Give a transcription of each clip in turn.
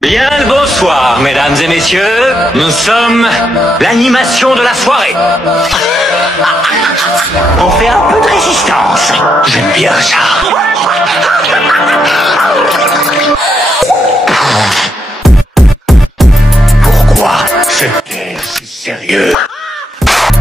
Bien le bonsoir, mesdames et messieurs. Nous sommes l'animation de la soirée. On fait un peu de résistance. J'aime bien ça. Pourquoi cette guerre si sérieux?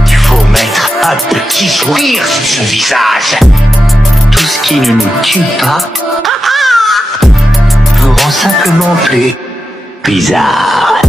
Il faut mettre un petit sourire sur ce visage. Tout ce qui ne nous tue pas vous rend simplement plus bizarre.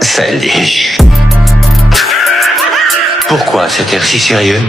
Salut. Pourquoi cet air si sérieux?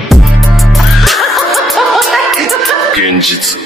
Genjitsu.